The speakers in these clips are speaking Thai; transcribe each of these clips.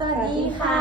สวัสดีค่ะ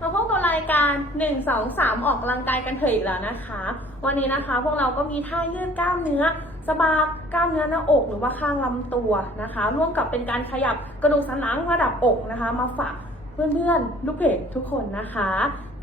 มาพบกับรายการ 1 2 3 ออกกำลังกายกันเถอะอีกแล้วนะคะ วันนี้นะคะพวกเราก็มีท่ายืดกล้ามเนื้อสะบากกล้ามเนื้อหน้าอกหรือว่าข้างลำตัวนะคะ ร่วมกับเป็นการขยับกระดูกสันหลังระดับอกนะคะ มาฝากเพื่อนๆลูกเพจทุกคนนะคะ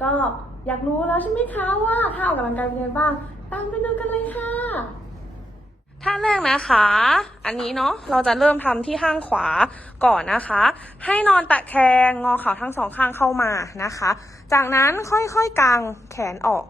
ก็อยากรู้แล้วใช่ไหมคะว่าท่าออกกำลังกายเป็นยังไงบ้าง ตามไปดูกันเลยค่ะ ท่าแรกนะคะ อันนี้เนาะ เราจะเริ่มทำที่ข้างขวาก่อนนะคะ ให้นอนตะแคงงอเข่าทั้งสองข้างเข้ามานะคะ จากนั้นค่อยๆกางแขนออก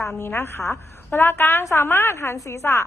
ตามนี้นะคะ เวลากางสามารถหันศีรษะ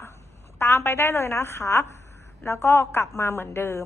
ตามไปได้เลยนะคะ แล้วก็กลับมาเหมือนเดิม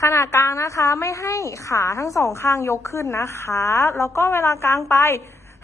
ขณะกลางนะคะไม่ให้ขาทั้งสองข้างยกขึ้นนะคะ แล้วก็เวลากางไป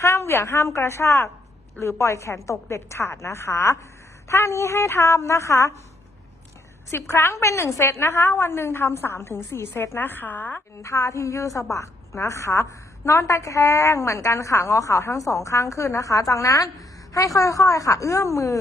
ห้ามเหวี่ยงห้ามกระชาก หรือปล่อยแขนตกเด็ดขาดนะคะ ท่านี้ให้ทำนะคะสิบครั้งเป็นหนึ่งเซตนะคะ วันหนึ่งทำสามถึงสี่เซตนะคะ เป็นท่าที่ยืดสะบักนะคะ นอนตะแคงเหมือนกันค่ะงอเข่าทั้งสองข้างขึ้นนะคะ จากนั้นให้ค่อยๆค่ะ เอื้อมมือ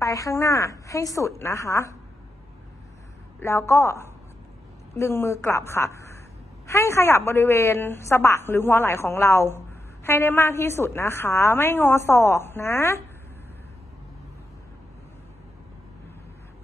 ไปข้างหน้าให้สุดนะคะ แล้วก็ดึงมือกลับค่ะ ให้ขยับบริเวณสะบักหรือหัวไหล่ของเรา ให้ได้มากที่สุดนะคะ ไม่งอศอกนะ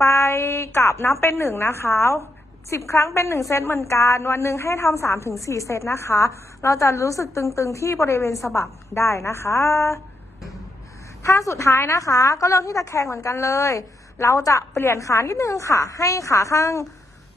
ไปกลับนับเป็นหนึ่งนะคะสิบครั้งเป็นหนึ่งเซตเหมือนกัน วันหนึ่งให้ทำสามถึงสี่เซตนะคะ เราจะรู้สึกตึงๆที่บริเวณสะบักได้นะคะท่าสุดท้ายนะคะ ก็เริ่มที่ตะแคงเหมือนกันเลย เราจะเปลี่ยนขานิดนึงค่ะ ให้ขาข้าง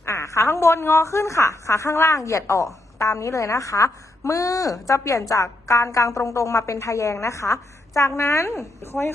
อ่าขาข้างบนงอขึ้นค่ะ ขาข้างล่างเหยียดออกตามนี้เลยนะคะ มือจะเปลี่ยนจากการกางตรงๆมาเป็นทะแยงนะคะ จากนั้น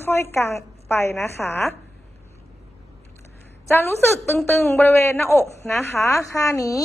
ค่อยๆกางไปนะคะ จะรู้สึกตึงๆบริเวณหน้าอกนะคะท่านี้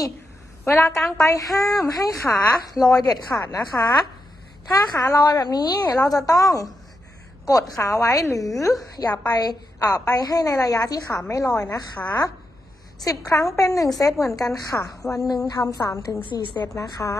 เวลากางไปห้ามให้ขาลอยเด็ดขาดนะคะ ถ้าขาลอยแบบนี้เราจะต้องกดขาไว้หรืออย่าไปเอ่อไปให้ในระยะที่ขาไม่ลอยนะคะสิบครั้งเป็นหนึ่งเซตเหมือนกันค่ะ วันหนึ่งทำสามถึงสี่เซตนะคะ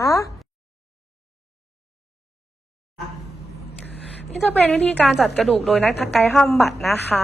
นี่จะเป็นวิธีการจัดกระดูกโดยนักกายภาพบำบัดนะคะ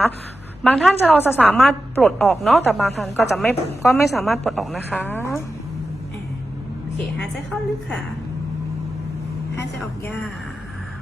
บางท่านจะเราจะสามารถปลดออกเนาะแต่บางท่านก็จะไม่ก็ไม่สามารถปลดออกนะคะโอเคหายใจเข้าลึกค่ะหายใจออกยาว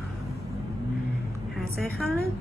หายใจเข้าลึก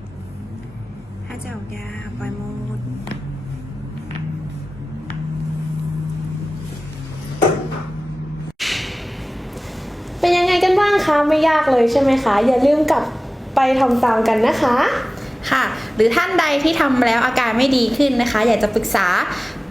หายใจออกยาวปล่อยหมดเป็นยังไงกันบ้างคะ ไม่ยากเลยใช่ไหมคะ อย่าลืมกลับไปทำตามกันนะคะ ค่ะ หรือท่านใดที่ทำแล้วอาการไม่ดีขึ้นนะคะ อยากจะปรึกษา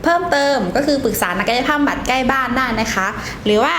เพิ่มเติมก็คือปรึกษานักกายภาพบำบัดใกล้บ้านได้นะคะ หรือว่า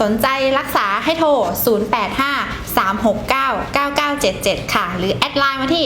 สนใจรักษาให้โทร 0853699977 ค่ะ หรือแอดไลน์มาที่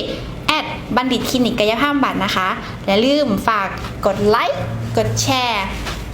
แอดบัณฑิตคลินิกกายภาพบำบัดนะคะ อย่าลืมฝากกดไลค์ กดแชร์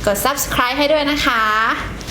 กด subscribe ให้ด้วยนะคะ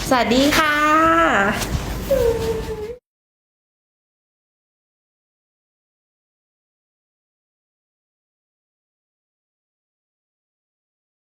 สวัสดีค่ะ